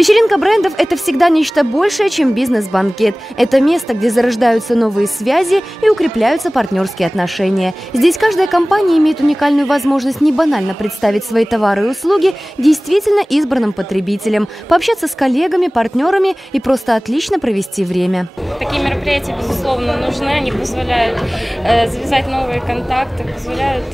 Вечеринка брендов – это всегда нечто большее, чем бизнес-банкет. Это место, где зарождаются новые связи и укрепляются партнерские отношения. Здесь каждая компания имеет уникальную возможность не банально представить свои товары и услуги действительно избранным потребителям, пообщаться с коллегами, партнерами и просто отлично провести время. Такие мероприятия, безусловно, нужны. Они позволяют э, завязать новые контакты, позволяют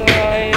э,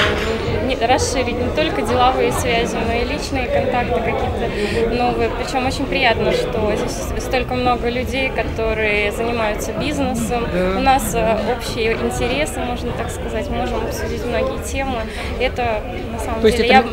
расширить не только деловые связи, но и личные контакты какие-то новые. Причем очень приятно, что здесь столько много людей, которые занимаются бизнесом. У нас э, общие интересы, можно так сказать, мы можем обсудить многие темы. Это на самом То деле... Это... Я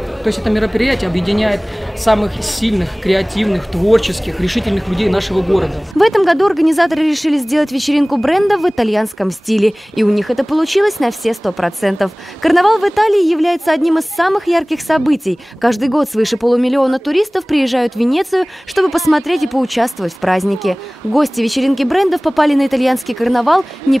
то есть это мероприятие объединяет самых сильных, креативных, творческих, решительных людей нашего города. В этом году организаторы решили сделать вечеринку бренда в итальянском стиле. И у них это получилось на все сто процентов. Карнавал в Италии является одним из самых ярких событий. Каждый год свыше полумиллиона туристов приезжают в Венецию, чтобы посмотреть и поучаствовать в празднике. Гости вечеринки брендов попали на итальянский карнавал, не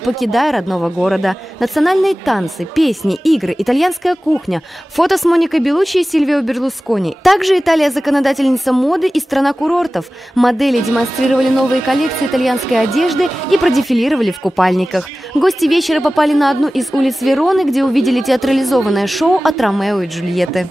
покидая родного города. Национальные танцы, песни, игры, итальянская кухня, фото с Моникой Белучи и Сильвио Берлускони. Также Италия законодательница моды и страна курортов. Модели демонстрировали новые коллекции итальянской одежды и продефилировали в купальниках. Гости вечера попали на одну из улиц Вероны, где увидели театрализованное шоу от Ромео и Джульетты.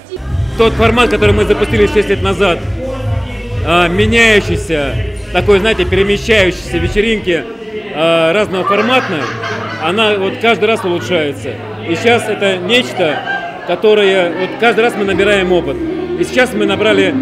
Тот формат, который мы запустили 6 лет назад, а, меняющийся, такой, знаете, перемещающийся вечеринки а, разного формата, она вот каждый раз улучшается. И сейчас это нечто, которые вот каждый раз мы набираем опыт. И сейчас мы набрали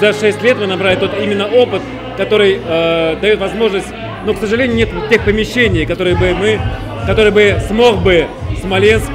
за 6 лет мы набрали тот именно опыт, который э, дает возможность, но, к сожалению, нет тех помещений, которые бы мы, которые бы смог бы Смоленск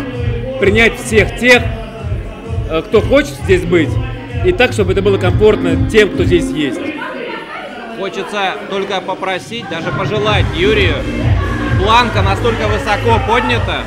принять всех тех, э, кто хочет здесь быть, и так, чтобы это было комфортно тем, кто здесь есть. Хочется только попросить, даже пожелать Юрию, планка настолько высоко поднята,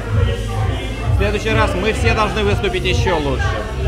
в следующий раз мы все должны выступить еще лучше.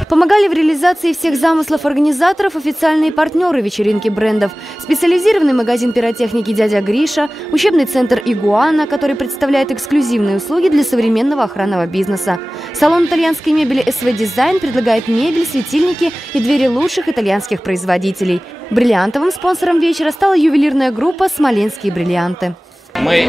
Помогали в реализации всех замыслов организаторов официальные партнеры вечеринки брендов. Специализированный магазин пиротехники «Дядя Гриша», учебный центр «Игуана», который представляет эксклюзивные услуги для современного охранного бизнеса. Салон итальянской мебели «СВ Дизайн» предлагает мебель, светильники и двери лучших итальянских производителей. Бриллиантовым спонсором вечера стала ювелирная группа «Смоленские бриллианты». Мы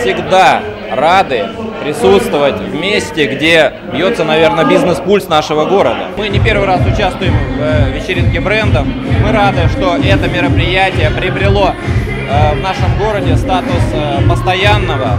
всегда рады присутствовать в месте, где бьется, наверное, бизнес-пульс нашего города. Мы не первый раз участвуем в э, вечеринке брендов. Мы рады, что это мероприятие приобрело э, в нашем городе статус э, постоянного.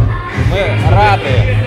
Мы рады,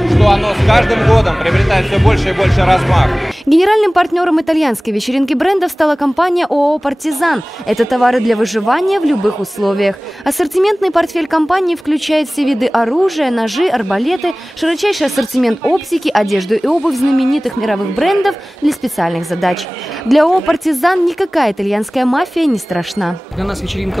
что оно с каждым годом приобретает все больше и больше размах. Генеральным партнером итальянской вечеринки брендов стала компания ООО «Партизан». Это товары для выживания в любых условиях. Ассортиментный портфель компании включает все виды оружия, ножи, арбалеты, широчайший ассортимент оптики, одежду и обувь знаменитых мировых брендов для специальных задач. Для ООО «Партизан» никакая итальянская мафия не страшна. Для нас вечеринка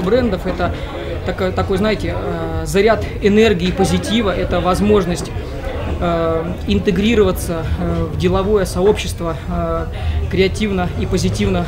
брендов – это такой, знаете, э, заряд энергии, позитива, это возможность интегрироваться э, в деловое сообщество э, креативно и позитивно,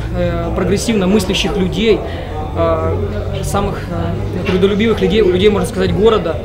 прогрессивно мыслящих людей, самых трудолюбивых людей, людей, можно сказать, города.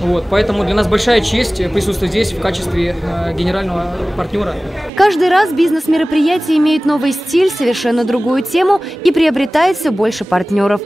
Вот, поэтому для нас большая честь присутствовать здесь в качестве генерального партнера. Каждый раз бизнес-мероприятие имеет новый стиль, совершенно другую тему и приобретает все больше партнеров.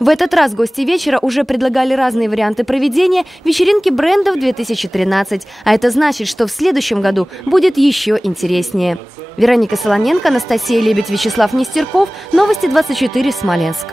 В этот раз гости вечера уже предлагали разные варианты проведения вечеринки брендов 2013. А это значит, что в следующем году будет еще интереснее. Вероника Солоненко, Анастасия Лебедь, Вячеслав Нестерков. Новости 24, Смоленск.